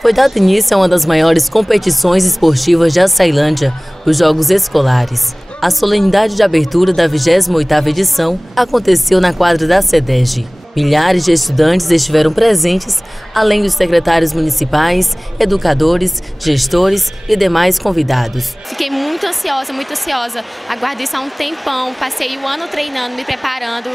Foi dado início a uma das maiores competições esportivas de Açailândia, os Jogos Escolares. A solenidade de abertura da 28ª edição aconteceu na quadra da SEDEG. Milhares de estudantes estiveram presentes, além dos secretários municipais, educadores, gestores e demais convidados. Fiquei muito ansiosa, muito ansiosa. Aguardei isso há um tempão, passei o ano treinando, me preparando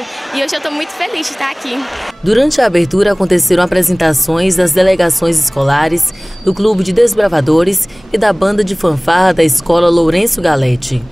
e hoje eu estou muito feliz de estar aqui. Durante a abertura aconteceram apresentações das delegações escolares, do Clube de Desbravadores e da banda de fanfarra da Escola Lourenço Galete.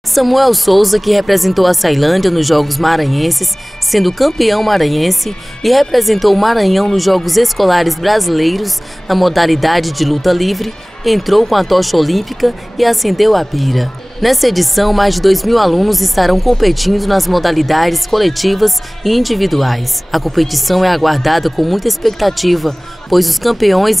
Samuel Souza, que representou a Sailândia nos Jogos Maranhenses, sendo campeão maranhense, e representou o Maranhão nos Jogos Escolares Brasileiros na modalidade de luta livre, entrou com a tocha olímpica e acendeu a pira. Nessa edição, mais de 2 mil alunos estarão competindo nas modalidades coletivas e individuais. A competição é aguardada com muita expectativa, pois os campeões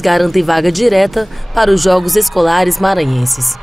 garantem vaga direta para os Jogos Escolares Maranhenses.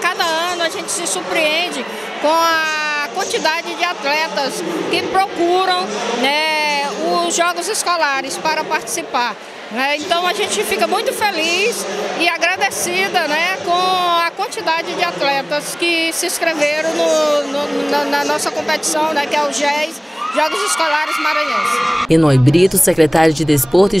A gente se surpreende com a quantidade de atletas que procuram né, os jogos escolares para participar. Né? Então a gente fica muito feliz e agradecida né, com a quantidade de atletas que se inscreveram no, no, na, na, nossa competição, né, que é o GES. Jogos Escolares Maranhenses. Enoi Brito, secretário de Desporto e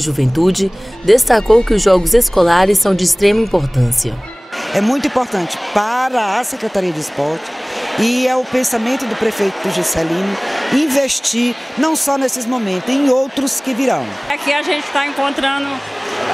Juventude, destacou que os Jogos Escolares são de extrema importância. É muito importante para a Secretaria de Esporte, e é o pensamento do prefeito Giselino investir não só nesses momentos, em outros que virão. Aqui a gente está encontrando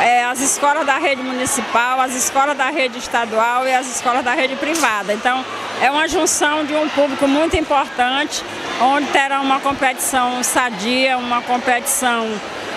é, as escolas da rede municipal, as escolas da rede estadual e as escolas da rede privada. Então é uma junção de um público muito importante, onde terá uma competição sadia, uma competição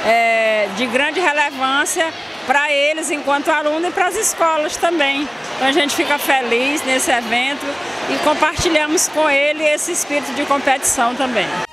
é, de grande relevância para eles enquanto aluno e para as escolas também. Então a gente fica feliz nesse evento e compartilhamos com ele esse espírito de competição também.